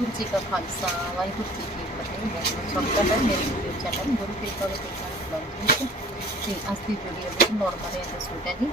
ਵਾਹਿਗੁਰੂ ਜੀ ਕਾ ਖਾਲਸਾ, ਵਾਹਿਗੁਰੂ ਜੀ ਕੀ ਫਤਿਹ। ਮੈਂ ਸਵਾਗਤ ਹੈ ਮੇਰੇ YouTube ਚੈਨਲ ਗੁਰੂ ਕਿਰਪਾ ਦੇ ਕਿਸਾਨ ਵਿੱਚ। ਤੇ ਅੱਜ ਦੀ ਵੀਡੀਓ ਵਿੱਚ ਨਾਰਮਲ ਰੇਂਜ ਦੇ ਸੂਟ ਹੈ ਜੀ।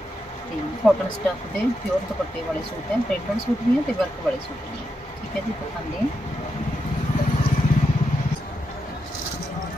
ਤੇ ਕਾਟਨ ਸਟੱਫ ਦੇ ਪਿਓਰ ਦੁਪੱਟੇ ਵਾਲੇ ਸੂਟ ਹੈ ਪ੍ਰਿੰਟਡ ਸੂਟ ਵੀ ਹੈ ਤੇ ਵਰਕ ਵਾਲੇ ਸੂਟ ਵੀ ਹੈ। ਠੀਕ ਹੈ ਜੀ, ਦਿਖਾਉਂਦੇ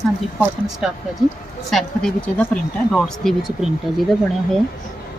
ਹਾਂਜੀ ਕਾਟਨ ਸਟੱਫ ਹੈ ਜੀ। ਸੈਲਫ ਦੇ ਵਿੱਚ ਇਹਦਾ ਪ੍ਰਿੰਟ ਹੈ ਡਾਟਸ ਦੇ ਵਿੱਚ ਪ੍ਰਿੰਟ ਹੈ ਜਿਹਦਾ ਬਣਿਆ ਹੋਇਆ।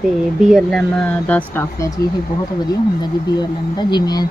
ਤੇ BLM ਦਾ ਸਟੱਫ ਹੈ ਜੀ, ਇਹ ਬਹੁਤ ਵਧੀਆ ਹੁੰਦਾ ਜੀ BLM ਦਾ। ਜਿਵੇਂ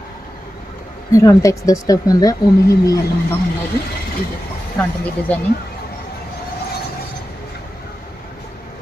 ਰਮਟੈਕਸ ਦਾ ਸਟੱਫ ਹੁੰਦਾ ਉਵੇਂ ਹੀ BLM ਦਾ ਹੁੰਦਾ ਜੀ। ਇਹ ਦੇਖੋ ਫਰੰਟ ਦੀ ਡਿਜ਼ਾਈਨਿੰਗ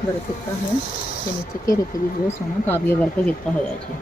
ਵਰਕ ਕੀਤਾ ਹੋਇਆ ਤੇ ਨੀਚੇ ਘੇਰੇ ਤੇ ਵੀ ਬਹੁਤ ਸੋਹਣਾ ਕਾਵਿਆ ਵਰਕ ਕੀਤਾ ਹੋਇਆ ਜੀ।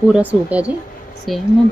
ਪੂਰਾ ਸੂਟ ਹੈ ਜੀ ਸੇਮ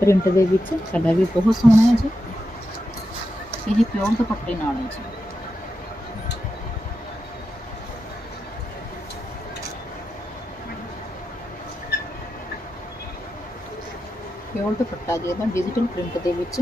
ਪ੍ਰਿੰਟ ਦੇ ਵਿੱਚ ਕਲਰ ਵੀ ਬਹੁਤ ਸੋਹਣਾ ਹੈ ਜੀ। ਇਹ ਪਿਓਰ ਦੁਪੱਟੇ ਨਾਲ ਹੈ ਜੀ। ਪਿਓਰ ਦੁਪੱਟਾ ਜੀ ਇਹਦਾ ਡਿਜੀਟਲ ਪ੍ਰਿੰਟ ਦੇ ਵਿੱਚ।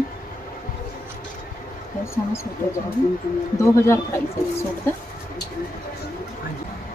ਬਹੁਤ ਸੋਹਣਾ ਸੂਟ ਹੈ ਜੀ 2000 ਪ੍ਰਾਈਸ ਹੈ ਇਸ ਸੂਟ ਦਾ।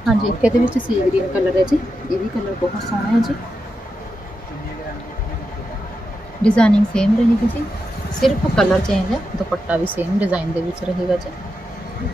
ਹਾਂਜੀ, ਇੱਕ ਇਹਦੇ ਵਿੱਚ ਸੀ ਗ੍ਰੀਨ ਕਲਰ ਹੈ ਜੀ। ਇਹ ਵੀ ਕਲਰ ਬਹੁਤ ਸੋਹਣਾ ਹੈ ਜੀ। ਡਿਜ਼ਾਈਨਿੰਗ ਸੇਮ ਰਹੇਗੀ ਜੀ। ਸਿਰਫ ਕਲਰ ਚੇਂਜ ਹੈ, ਦੁਪੱਟਾ ਵੀ ਸੇਮ ਡਿਜ਼ਾਈਨ ਦੇ ਵਿੱਚ ਰਹੇਗਾ ਜੀ।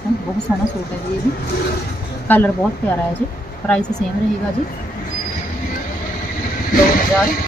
ਬਹੁਤ ਸੋਹਣਾ ਸੂਟ ਹੈ ਜੀ ਇਹ ਵੀ। ਕਲਰ ਬਹੁਤ ਪਿਆਰਾ ਹੈ ਜੀ। ਪ੍ਰਾਈਸ ਸੇਮ ਰਹੇਗਾ ਜੀ। 2000 ਹਾਂਜੀ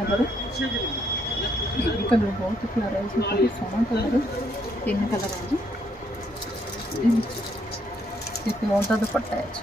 ਕਲਰ ਇਹ ਵੀ ਕਲਰ ਬਹੁਤ ਪਿਆਰਾ ਹੈ ਜੀ ਬਹੁਤ ਸੋਹਣਾ ਕਲਰ ਹੈ ਤਿੰਨ ਕਲਰ ਹੈ ਜੀ ਤੇ ਪਿਓਰ ਦਾ ਦੁਪੱਟਾ ਹੈ ਜੀ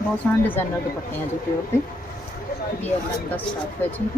ਬਹੁਤ ਸੋਹਣਾ ਡਿਜ਼ਾਈਨਰ ਦੁਪੱਟੇ ਹੈ ਜੀ ਪਿਓਰ ਤੇ ਵੀ ਇਹ ਦਾ ਸਟਾਫ ਹੈ ਜੀ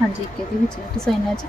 ਹਾਂਜੀ ਇੱਕ ਇਹਦੇ ਵਿੱਚ ਡਿਜ਼ਾਈਨ ਹੈ ਜੀ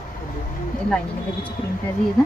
ਇਹ ਲਾਈਨਿੰਗ ਦੇ ਵਿੱਚ ਪ੍ਰਿੰਟ ਹੈ ਜੀ ਇਹਦਾ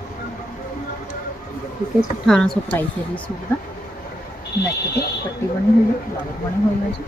ਠੀਕ ਹੈ 1800 ਪ੍ਰਾਈਸ ਹੈ ਜੀ ਸੂਟ ਦਾ ਨੈਕ ਤੇ ਪੱਟੀ ਬਣੀ ਹੋਈ ਹੈ ਫਲਾਵਰ ਬਣੇ ਹੋਏ ਹੈ ਜੀ।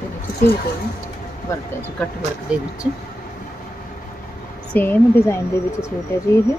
ਤੇ ਵਿੱਚ ਘੇਰ ਤੇ ਵਰਕ ਹੈ ਜੀ ਕੱਟ ਵਰਕ ਦੇ ਵਿੱਚ। ਸੇਮ ਡਿਜ਼ਾਈਨ ਦੇ ਵਿੱਚ ਸੂਟ ਹੈ ਜੀ ਇਹ।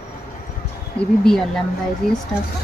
ਇਹ ਵੀ BLM ਦਾ ਹੈ ਜੀ ਸਟਫ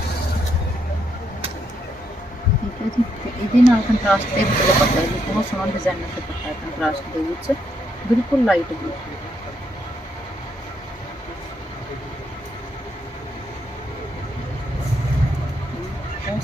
ਠੀਕ ਹੈ ਜੀ। ਤੇ ਇਹਦੇ ਨਾਲ ਕੰਟਰਾਸਟ 'ਤੇ ਵਿੱਚ ਦੁਪੱਟਾ ਹੈ ਜੀ। ਬਹੁਤ ਸੋਹਣਾ ਡਿਜ਼ਾਈਨਰ ਦੁਪੱਟਾ ਹੈ ਕੰਟਰਾਸਟ ਦੇ ਵਿੱਚ। ਬਿਲਕੁਲ ਲਾਈਟ ਵੀ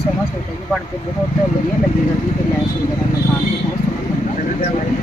ਸੋਹਣਾ ਸੂਟ ਹੈ ਜੀ, ਬਣ ਕੇ ਬਹੁਤ ਵਧੀਆ ਲੱਗੇਗਾ ਜੀ, ਤੇ ਲੈਸ਼ ਵਗੈਰਾ ਲਗਾ ਕੇ ਬਹੁਤ ਸੋਹਣਾ ਬਣਦਾ ਹੈ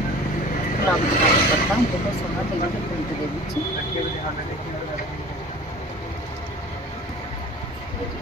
ਫਲਾਵਰ ਦਾ ਦੁਪੱਟਾ ਬਹੁਤ ਸੋਹਣਾ ਡਿਜ਼ਾਈਨ ਪ੍ਰਿੰਟ ਦੇ ਵਿੱਚ।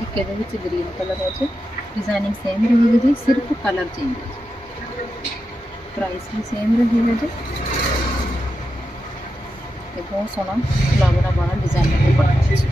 ਇੱਕ ਇਹਦੇ ਵਿੱਚ ਗ੍ਰੀਨ ਕਲਰ ਹੈ ਜੀ। ਡਿਜ਼ਾਈਨਿੰਗ ਸੇਮ ਰਹੇਗੀ ਜੀ, ਸਿਰਫ ਕਲਰ ਚੇਂਜ ਹੈ ਜੀ। ਪ੍ਰਾਈਸ ਵੀ ਸੇਮ ਰਹੇਗਾ ਜੀ। ਤੇ ਬਹੁਤ ਸੋਹਣਾ ਫਲਾਵਰਾਂ ਵਾਲਾ ਡਿਜ਼ਾਈਨ ਹੈ ਦੁਪੱਟਾ ਹੈ ਜੀ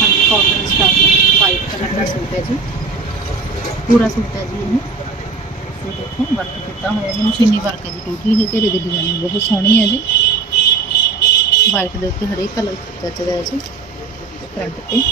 ਹਾਂਜੀ ਕਾਟਨ ਸਟਾਫ ਵਾਈਟ ਕਲਰ ਦਾ ਸੂਟ ਹੈ ਜੀ ਪੂਰਾ ਸੂਟ ਹੈ ਜੀ ਇਹ ਇਹ ਦੇਖੋ ਵਰਕ ਕੀਤਾ ਹੋਇਆ ਜੀ, ਮਸ਼ੀਨੀ ਵਰਕ ਹੈ ਜੀ ਟੋਟਲੀ ਇਹ ਘੇਰੇ ਦੀ ਡਿਜ਼ਾਈਨ ਬਹੁਤ ਸੋਹਣੀ ਹੈ ਜੀ। ਵਾਈਟ ਦੇ ਉੱਤੇ ਹਰੇਕ ਕਲਰ ਜੱਚਦਾ ਹੈ ਜੀ ਫਰੰਟ ਤੇ।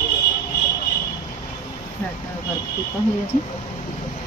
ਵਰਕ ਕੀਤਾ ਹੋਇਆ ਜੀ।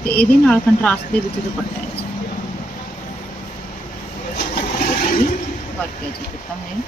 ਤੇ ਇਹਦੇ ਨਾਲ ਕੰਟਰਾਸਟ ਦੇ ਵਿੱਚ ਦੁਪੱਟਾ ਹੈ ਜੀ। ਵਰਕ ਹੈ ਜੀ, ਕੀਤਾ ਹੋਇਆ।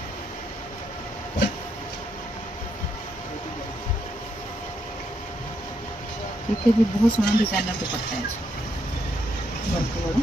ਠੀਕ ਹੈ ਜੀ ਬਹੁਤ ਸੋਹਣਾ ਡਿਜ਼ਾਈਨਰ ਦੁਪੱਟਾ ਹੈ ਜੀ ਵਰਕ ਵਾਲਾ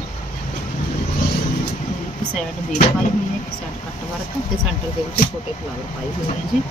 ਇੱਕ ਸਾਈਡ ਬੇਲ ਪਾਈ ਹੋਈ ਹੈ ਇੱਕ ਸਾਈਡ ਕੱਟ ਵਰਕ ਤੇ ਸੈਂਟਰ ਦੇ ਵਿੱਚ ਛੋਟੇ ਫਲਾਵਰ ਪਾਏ ਹੋਏ ਨੇ ਜੀ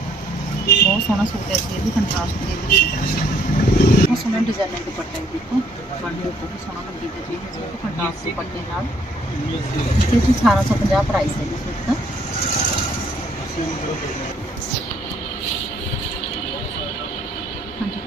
ਬਹੁਤ ਸੋਹਣਾ ਸੂਟ ਹੈ ਜੀ ਇਹ ਵੀ ਕੰਟਰਾਸਟ ਦੇ ਵਿੱਚ ਬਹੁਤ ਸੋਹਣਾ ਡਿਜ਼ਾਈਨਰ ਦੁਪੱਟਾ ਹੈ ਦੇਖੋ ਬਣ ਕੇ ਬਹੁਤ ਸੋਹਣਾ ਲੱਗੀ ਤੇ ਜੀ ਇਹ ਸੂਟ ਕੰਟਰਾਸਟ ਦੁਪੱਟੇ ਨਾਲ ਇਹ ਜੀ 1850 ਪ੍ਰਾਈਸ ਹੈ ਜੀ ਸੂਟ ਦਾ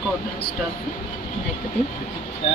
ਕਾਟਨ ਸਟਫ ਨੈਕ ਤੇ।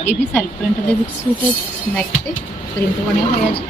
ਇਹ ਵੀ ਸੈਲਫ ਪ੍ਰਿੰਟ ਦੇ ਵਿੱਚ ਸੂਟ ਹੈ ਨੈਕ ਤੇ। ਪ੍ਰਿੰਟ ਬਣਿਆ ਹੋਇਆ ਜੀ।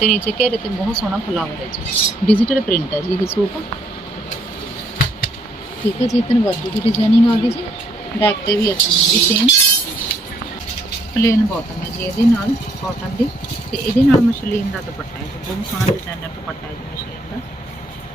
ਤੇ ਨੀਚੇ ਘੇਰੇ ਤੇ ਬਹੁਤ ਸੋਹਣਾ ਫਲਾਵਰ ਹੈ ਜੀ। ਡਿਜੀਟਲ ਪ੍ਰਿੰਟ ਹੈ ਜੀ ਇਹ ਸੂਟ। ਠੀਕ ਹੈ ਜੀ ਇਤਨ ਦੀ ਡਿਜ਼ਾਈਨਿੰਗ ਆ ਗਈ ਜੀ। ਬੈਕ ਤੇ ਵੀ ਇਤਨ ਦੀ ਸੇਮ ਪਲੇਨ ਬਾਟਮ ਹੈ ਜੀ ਇਹਦੇ ਨਾਲ ਕਾਟਨ ਦੀ। ਤੇ ਇਹਦੇ ਨਾਲ ਮਸ਼ਲੀਨ ਦਾ ਦੁਪੱਟਾ ਹੈ ਜੀ। ਬਹੁਤ ਸੋਹਣਾ ਡਿਜ਼ਾਈਨਰ ਦੁਪੱਟਾ ਹੈ ਜੀ ਮਸ਼ਲੀਨ ਦਾ।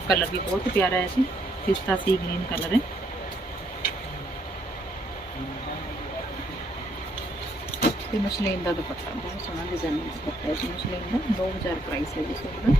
ਕਲਰ ਵੀ ਬਹੁਤ ਪਿਆਰਾ ਹੈ ਜੀ। ਪਿਸਤਾ ਸੀ ਗ੍ਰੀਨ ਕਲਰ ਹੈ। ਤੇ ਮਸ਼ਲੀਨ ਦਾ ਦੁਪੱਟਾ ਬਹੁਤ ਸੋਹਣਾ ਡਿਜ਼ਾਈਨ ਦੁਪੱਟਾ ਹੈ ਜੀ ਮਸ਼ਲੀਨ ਦਾ 2000 ਪ੍ਰਾਈਸ ਹੈ ਜੀ ਸੂਟ ਦਾ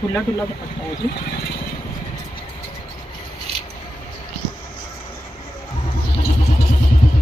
ਖੁੱਲਾ ਡੁੱਲਾ ਦੁਪੱਟਾ ਹੈ ਜੀ।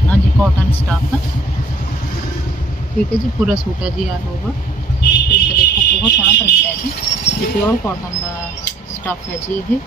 ਹਾਂਜੀ ਕਾਟਨ ਸਟਾਫ ਠੀਕ ਹੈ ਜੀ, ਪੂਰਾ ਸੂਟ ਹੈ ਜੀ ਆਲ ਓਵਰ ਪ੍ਰਿੰਟ ਦੇਖੋ, ਬਹੁਤ ਸੋਹਣਾ ਪ੍ਰਿੰਟ ਹੈ ਜੀ। ਤੇ ਪਿਓਰ ਕਾਟਨ ਦਾ ਸਟੱਫ ਹੈ ਜੀ ਇਹ।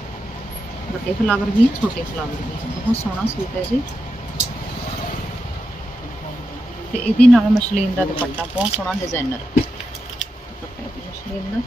ਵੱਡੇ ਫਲਾਵਰ ਵੀ ਛੋਟੇ ਫਲਾਵਰ ਵੀ ਬਹੁਤ ਸੋਹਣਾ ਸੂਟ ਹੈ ਜੀ। ਤੇ ਇਹਦੇ ਨਾਲ ਮਸ਼ਲੀਨ ਦਾ ਦੁਪੱਟਾ ਬਹੁਤ ਸੋਹਣਾ ਡਿਜ਼ਾਈਨਰ ਦੁਪੱਟਾ ਜੀ ਮਸ਼ਲੀਨ ਦਾ।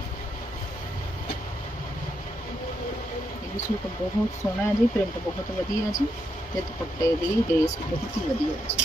ਇਹ ਵੀ ਸੂਟ ਬਹੁਤ ਸੋਹਣਾ ਹੈ ਜੀ ਪ੍ਰਿੰਟ ਬਹੁਤ ਵਧੀਆ ਜੀ, ਤੇ ਦੁਪੱਟੇ ਦੀ ਗ੍ਰੇਸ ਬਹੁਤ ਹੀ ਵਧੀਆ ਹੈ ਜੀ।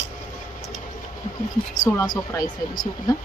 ਠੀਕ ਹੈ ਜੀ 1600 ਪ੍ਰਾਈਸ ਹੈ ਜੀ ਸੂਟ ਦਾ।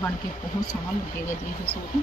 ਬਣ ਕੇ ਬਹੁਤ ਸੋਹਣਾ ਲੱਗੇਗਾ ਜੀ ਇਹ ਸੂਟ।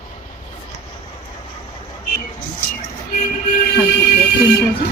ਹਾਂਜੀ, ਇਹ ਪ੍ਰਿੰਟ ਹੈ ਜੀ।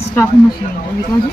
ਸਟਫ ਮਸ਼ੀਨ ਹੋਵੇਗਾ ਜੀ।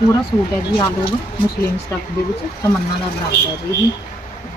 ਪੂਰਾ ਸੂਟ ਹੈ ਜੀ ਆਲ ਓਵਰ ਮਸ਼ਲੀਨ ਸਟਫ ਦੇ ਵਿੱਚ ਤਮੰਨਾ ਦਾ ਬ੍ਰਾਂਡ ਹੈ ਜੀ ਇਹ।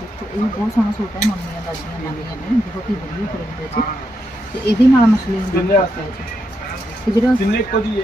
ਦੇਖੋ ਇਹ ਬਹੁਤ ਸੋਹਣਾ ਸੂਟ ਹੈ ਮੰਮੀਆਂ ਦਾਦੀਆਂ ਨਾਨੀਆਂ ਨੇ ਬਹੁਤ ਹੀ ਵਧੀਆ ਪ੍ਰਿੰਟ ਹੈ ਤੇ ਇਹਦੇ ਨਾਲ ਮਸ਼ਲੀਨ ਦਾ ਦੁਪੱਟਾ ਹੈ ਜੀ। ਤੇ ਜਿਹੜਾ ਕੋ ਦੀ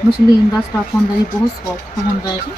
ਸਟਫ ਹੁੰਦਾ ਜੀ ਬਹੁਤ ਸੌਫਟ ਹੁੰਦਾ ਹੈ ਜੀ।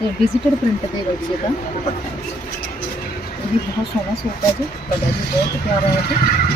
ਤੇ ਡਿਜੀਟਲ ਪ੍ਰਿੰਟ ਦੇ ਵਿੱਚ ਇਹਦਾ। ਇਹ ਵੀ ਬਹੁਤ ਸੋਹਣਾ ਸੂਟ ਹੈ ਜੀ ਕਲਰ ਵੀ ਬਹੁਤ ਪਿਆਰਾ ਹੈ ਜੀ।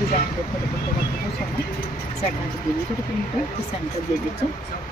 ਡਿਜ਼ਾਈਨ ਦੇਖੋ ਦੁਪੱਟੇ ਦਾ ਬਹੁਤ ਸੋਹਣਾ ਸਾਈਡਾਂ ਤੇ ਡਿਜੀਟਲ ਪ੍ਰਿੰਟ ਤੇ ਸੈਂਟਰ ਦੇ ਵਿੱਚ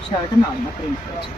ਸ਼ਰਟ ਨਾਲ ਦਾ ਪ੍ਰਿੰਟ ਹੈ ਜੀ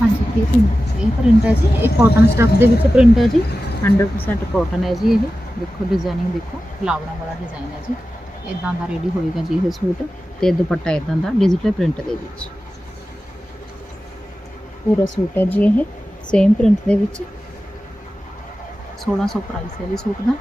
ਹਾਂਜੀ, ਇਹ ਪ੍ਰਿੰਟ ਇਹ ਪ੍ਰਿੰਟ ਹੈ ਜੀ, ਇਹ ਕਾਟਨ ਸਟਫ ਦੇ ਵਿੱਚ ਪ੍ਰਿੰਟ ਹੈ ਜੀ 100% ਕਾਟਨ ਹੈ ਜੀ ਇਹ ਦੇਖੋ ਡਿਜ਼ਾਈਨਿੰਗ ਦੇਖੋ ਫਲਾਵਰਾਂ ਵਾਲਾ ਡਿਜ਼ਾਈਨ ਹੈ ਜੀ। ਇਦਾਂ ਦਾ ਰੈਡੀ ਹੋਏਗਾ ਜੀ ਇਹ ਸੂਟ ਤੇ ਦੁਪੱਟਾ ਇਦਾਂ ਦਾ ਡਿਜੀਟਲ ਪ੍ਰਿੰਟ ਦੇ ਵਿੱਚ। ਪੂਰਾ ਸੂਟ ਹੈ ਜੀ ਇਹ ਸੇਮ ਪ੍ਰਿੰਟ ਦੇ ਵਿੱਚ। 1600 ਪ੍ਰਾਈਸ ਹੈ ਜੀ ਸੂਟ ਦਾ।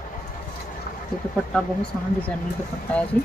ਤੇ ਦੁਪੱਟਾ ਬਹੁਤ ਸੋਹਣਾ ਡਿਜ਼ਾਈਨਰ ਦੁਪੱਟਾ ਹੈ ਜੀ।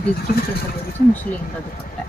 ਡਿਜੀਟਲ ਪ੍ਰਿੰਟ ਦੇ ਵਿੱਚ ਮਸ਼ਲੀਨ ਦਾ ਦੁਪੱਟਾ ਹੈ।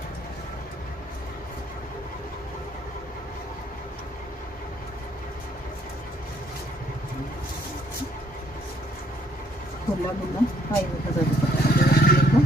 ਖੁੱਲਾ ਡੁੱਲਾ ਢਾਈ ਮੀਟਰ ਦਾ ਦੁਪੱਟਾ ਹੈ।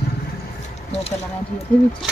ਦੋ ਕਲਰ ਹੈ ਜੀ ਇਹਦੇ ਵਿੱਚ।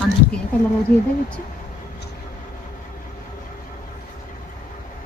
ਹਾਂਜੀ ਕਿਹੜਾ ਕਲਰ ਹੈ ਜੀ ਇਹਦੇ ਵਿੱਚ।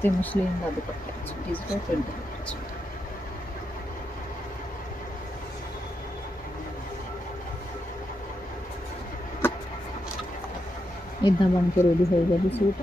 ਤੇ ਮਸਲੀਨ ਦਾ ਦੁਪੱਟਾ ਹੈ ਜੀ ਪ੍ਰਿੰਟ ਦੇ ਇਦਾਂ ਬਣ ਕੇ ਰੈਡੀ ਹੋਏਗਾ ਜੀ ਸੂਟ।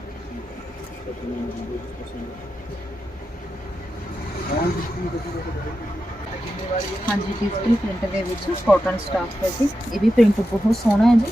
ਹਾਂਜੀ ਡਿਜੀਟਲ ਪ੍ਰਿੰਟ ਦੇ ਵਿੱਚ ਕਾਟਨ ਸਟਾਫ ਹੈ ਜੀ। ਇਹ ਵੀ ਪ੍ਰਿੰਟ ਬਹੁਤ ਸੋਹਣਾ ਹੈ ਜੀ।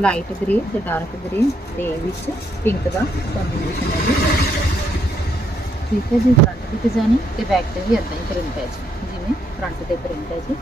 ਲਾਈਟ ਗ੍ਰੇ ਤੇ ਡਾਰਕ ਗ੍ਰੇ ਤੇ ਵਿੱਚ ਪਿੰਕ ਦਾ ਕੰਬੀਨੇਸ਼ਨ ਹੈ ਜੀ। ਠੀਕ ਹੈ ਜੀ ਫਰੰਟ ਦੀ ਡਿਜ਼ਾਈਨਿੰਗ ਤੇ ਬੈਕ ਤੇ ਵੀ ਇਦਾਂ ਹੀ ਪ੍ਰਿੰਟ ਹੈ ਜੀ। ਜਿਵੇਂ ਫਰੰਟ ਤੇ ਪ੍ਰਿੰਟ ਹੈ ਜੀ।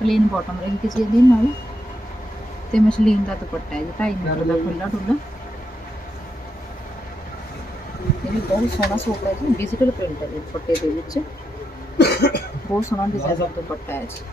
ਪਲੇਨ ਬਾਟਮ ਰਹੇਗੀ ਜੀ ਇਹਦੇ ਨਾਲ। ਤੇ ਮਸ਼ਲੀਨ ਦਾ ਦੁਪੱਟਾ ਹੈ ਜੀ 2.5 ਮੀਟਰ ਦਾ ਖੁੱਲਾ ਡੁੱਲਾ ਇਹ ਵੀ ਬਹੁਤ ਸੋਹਣਾ ਸੂਟ ਹੈ ਜੀ ਡਿਜੀਟਲ ਪ੍ਰਿੰਟ ਹੈ ਦੁਪੱਟੇ ਦੇ ਵਿੱਚ। ਬਹੁਤ ਸੋਹਣਾ ਡਿਜ਼ਾਈਨ ਦਾ ਦੁਪੱਟਾ ਹੈ ਜੀ।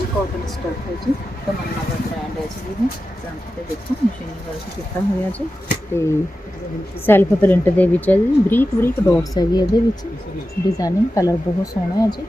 ਹਾਂਜੀ ਕਾਟਨ ਸਟਫ ਹੈ ਜੀ। ਤਮੰਨਾ ਦਾ ਬ੍ਰਾਂਡ ਹੈ ਜੀ ਇਹ ਫਰੰਟ ਤੇ ਦੇਖੋ ਮਸ਼ੀਨਿੰਗ ਵਰਕ ਕੀਤਾ ਹੋਇਆ ਜੀ। ਤੇ ਸੈਲਫ ਪ੍ਰਿੰਟ ਦੇ ਵਿੱਚ ਹੈ ਜੀ। ਬਰੀਕ ਬਰੀਕ ਡਾਟਸ ਹੈਗੇ ਇਹਦੇ ਵਿੱਚ। ਡਿਜ਼ਾਈਨਿੰਗ ਕਲਰ ਬਹੁਤ ਸੋਹਣਾ ਹੈ ਜੀ।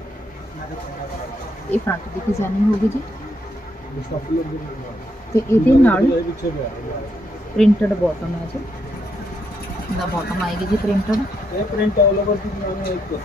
ਇਹ ਫਰੰਟ ਦੀ ਡਿਜ਼ਾਈਨਿੰਗ ਹੋਗੀ ਜੀ। ਤੇ ਇਹਦੇ ਨਾਲ ਪ੍ਰਿੰਟਡ ਬਾਟਮ ਹੈ ਜੀ। ਦਾ ਬਾਟਮ ਆਏਗੀ ਜੀ ਪ੍ਰਿੰਟਡ ਇਹ ਪ੍ਰਿੰਟ ਆਲ ਓਵਰ ਦੀ ਬਣਾਉਣੀ ਇੱਕ।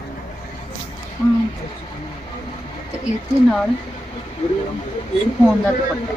ਤੇ ਇਹਦੇ ਨਾਲ ਫੋਨ ਦਾ ਦੁਪੱਟਾ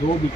ਦੋ ਵੀ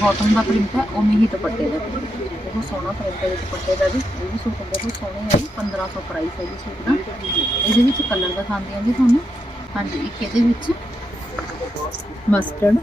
ਬਾਟਮ ਦਾ ਪ੍ਰਿੰਟ ਹੈ ਉਵੇਂ ਹੀ ਦੁਪੱਟੇ ਦਾ। ਬਹੁਤ ਸੋਹਣਾ ਪ੍ਰਿੰਟ ਹੈ ਜੀ ਦੁਪੱਟੇ ਦਾ ਵੀ। ਇਹ ਵੀ ਸੂਟ ਬਹੁਤ ਸੋਹਣੇ ਹੈ ਜੀ 1500 ਪ੍ਰਾਈਸ ਹੈ ਜੀ ਸੂਟ ਦਾ। ਇਹਦੇ ਵਿੱਚ ਕਲਰ ਦਿਖਾਉਂਦੇ ਆ ਜੀ ਤੁਹਾਨੂੰ। ਹਾਂਜੀ ਇੱਕ ਇਹਦੇ ਵਿੱਚ ਮਸਟਰਡ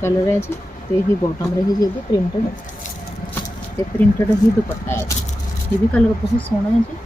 ਕਲਰ ਹੈ ਜੀ ਤੇ ਇਹ ਬਾਟਮ ਰਹੀ ਜੀ ਇਹਦੀ ਪ੍ਰਿੰਟਡ ਤੇ ਪ੍ਰਿੰਟਡ ਹੀ ਦੁਪੱਟਾ ਹੈ ਜੀ। ਇਹ ਵੀ ਕਲਰ ਬਹੁਤ ਸੋਹਣਾ ਹੈ ਜੀ।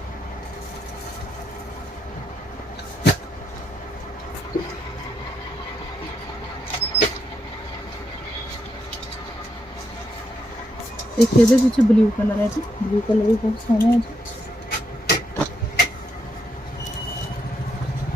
ਇੱਕ ਇਹਦੇ ਵਿੱਚ ਬਲੂ ਕਲਰ ਹੈ ਜੀ ਬਲੂ ਕਲਰ ਵੀ ਬਹੁਤ ਸੋਹਣਾ ਹੈ ਜੀ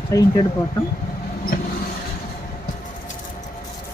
ਪ੍ਰਿੰਟਡ ਬਾਟਮ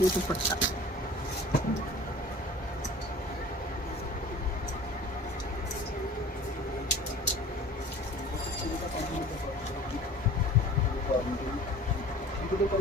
ਇਹ ਦੁਪੱਟਾ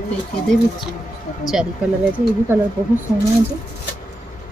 ਤੇ ਇਹਦੇ ਵਿੱਚ ਚੈਰੀ ਕਲਰ ਹੈ ਜੀ ਇਹ ਵੀ ਕਲਰ ਬਹੁਤ ਸੋਹਣਾ ਹੈ ਜੀ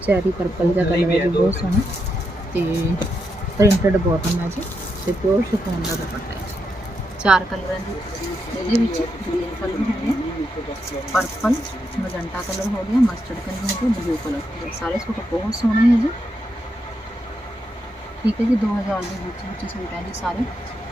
ਚੈਰੀ ਪਰਪਲ ਦਾ ਕਲਰ ਹੈ ਜੀ ਬਹੁਤ ਸੋਹਣਾ। ਤੇ ਪ੍ਰਿੰਟਡ ਬਾਟਮ ਹੈ ਜੀ ਤੇ ਪਿਓਰ ਸ਼ਿਫੋਨ ਦਾ ਦੁਪੱਟਾ ਹੈ ਚਾਰ ਕਲਰ ਹੈ ਜੀ। ਇਹਦੇ ਵਿੱਚ ਗ੍ਰੀਨ ਕਲਰ ਹੋ ਗਿਆ ਪਰਪਲ ਮਜੰਟਾ ਕਲਰ ਹੋ ਗਿਆ ਮਸਟਰਡ ਕਲਰ ਹੋ ਗਿਆ ਬਲੂ ਕਲਰ ਹੋ ਗਿਆ। ਸਾਰੇ ਸੂਟ ਬਹੁਤ ਸੋਹਣੇ ਹੈ ਜੀ। ਠੀਕ ਹੈ ਜੀ 2000 ਦੇ ਵਿੱਚ ਵਿੱਚ ਸੂਟ ਹੈ ਜੀ ਸਾਰੇ।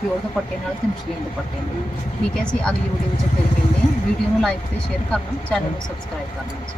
ਪਿਓਰ ਦੁਪੱਟੇ ਨਾਲ ਤੇ ਮਸ਼ੀਨ ਦੁਪੱਟੇ ਨਾਲ। ਠੀਕ ਹੈ ਜੀ ਅਗਲੀ ਵੀਡੀਓ ਵਿੱਚ ਫਿਰ ਮਿਲਦੇ ਹਾਂ। ਵੀਡੀਓ ਨੂੰ ਲਾਈਕ ਤੇ ਸ਼ੇਅਰ ਕਰਨਾ ਚੈਨਲ ਨੂੰ ਸਬਸਕ੍ਰਾਈਬ ਕਰਨਾ ਜੀ।